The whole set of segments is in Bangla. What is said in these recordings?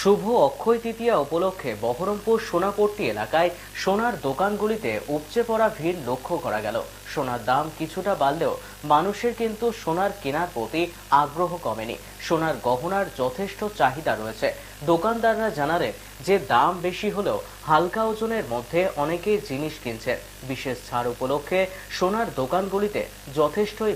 শুভ অক্ষয় তৃতীয়া উপলক্ষে বহরমপুর সোনাপট্টি এলাকায় সোনার দোকানগুলিতে উপচে পড়া ভিড় লক্ষ্য করা গেল। সোনার দাম কিছুটা বাড়লেও মানুষের কিন্তু সোনার কেনার প্রতি আগ্রহ কমেনি। সোনার গহনার যথেষ্ট চাহিদা রয়েছে। দোকানদাররা জানালে যে দাম বেশি হলেও হালকা ওজনের মধ্যে অনেকেই জিনিস কিনছেন। বিশেষ ছাড় উপলক্ষে সোনার দোকানগুলিতে যথেষ্টই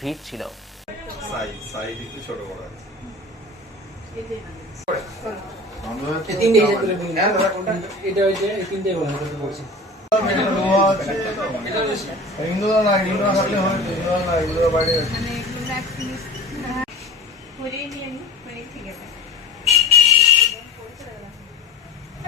ভিড় ছিল। ছোট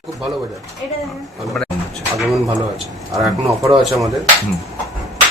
খুব ভালো বাজার আগমন ভালো আছে আর এখন অফারও আছে আমাদের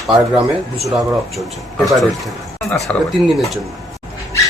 পার গ্রামে দুশো টাকা করে অফ চলছে পেপার রেট থেকে তিন দিনের জন্য।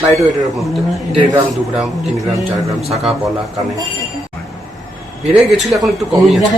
লাইট ওয়েটের মধ্যে দেড় গ্রাম দু গ্রাম তিন গ্রাম চার গ্রাম শাখা পলা কানে বেড়ে গেছিল এখন একটু কমই আছে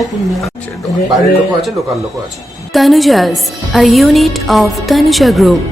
বাইরের লোকও আছে লোকাল লোকও আছে Tanuja's, a unit of Tanuja Group.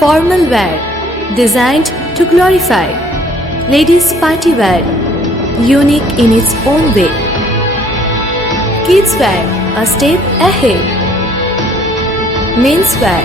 Formal wear, designed to glorify. Ladies' party wear, unique in its own way. Kids wear, a step ahead. Men's wear,